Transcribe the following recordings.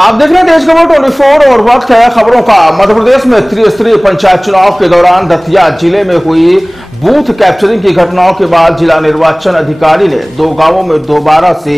आप देख रहे हैं देश खबर ट्वेंटी फोर और वक्त है खबरों का। मध्य प्रदेश में त्रिस्तरीय पंचायत चुनाव के दौरान दतिया ज़िले में हुई बूथ कैप्चरिंग की घटनाओं के बाद जिला निर्वाचन अधिकारी ने दो गाँवों में दोबारा से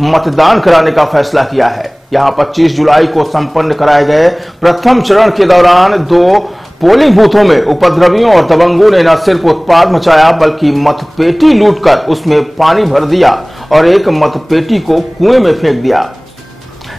मतदान कराने का फैसला किया है। यहाँ 25 जुलाई को संपन्न कराए गए प्रथम चरण के दौरान दो पोलिंग बूथों में उपद्रवियों और दबंगों ने न सिर्फ़ उत्पाद मचाया, बल्कि मतपेटी लूटकर उसमें पानी भर दिया और एक मतपेटी को कुएँ में फेंक दिया।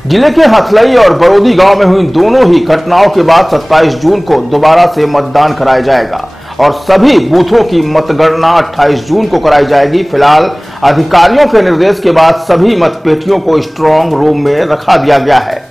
ज़िले के हथलई और बरोदी गाँव में हुई दोनों ही घटनाओं के बाद 27 जून को दोबारा से मतदान कराया जाएगा और सभी बूथों की मतगणना 28 जून को कराई जाएगी। फ़िलहाल अधिकारियों के निर्देश के बाद सभी मतपेटियों को स्ट्रांग रूम में रखा दिया गया है।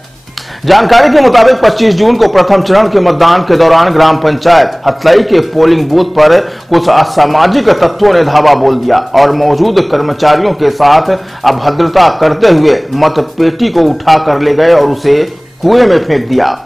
जानकारी के मुताबिक 25 जून को प्रथम चरण के मतदान के दौरान ग्राम पंचायत हथलाई के पोलिंग बूथ पर कुछ असामाजिक तत्वों ने धावा बोल दिया और मौजूद कर्मचारियों के साथ अभद्रता करते हुए मतपेटी को उठा कर ले गए और उसे कुएँ में फेंक दिया।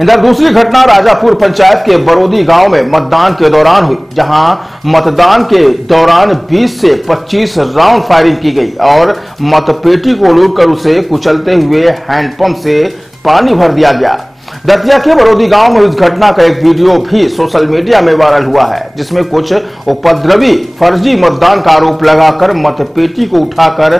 इधर दूसरी घटना राजापुर पंचायत के बरोदी गाँव में मतदान के दौरान हुई, जहाँ मतदान के दौरान 20 से 25 राउंड फायरिंग की गई और मतपेटी को लूटकर उसे कुचलते हुए हैंडपंप से पानी भर दिया गया। दतिया के बरोदी गाँव में इस घटना का एक वीडियो भी सोशल मीडिया में वायरल हुआ है, जिसमें कुछ उपद्रवी फर्जी मतदान का आरोप लगाकर मतपेटी को उठाकर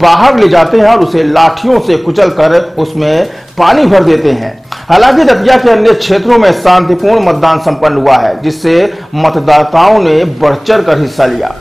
बाहर ले जाते हैं और उसे लाठियों से कुचलकर उसमें पानी भर देते हैं। हालाँकि दतिया के अन्य क्षेत्रों में शांतिपूर्ण मतदान संपन्न हुआ है, जिससे मतदाताओं ने बढ़ चढ़ कर हिस्सा लिया।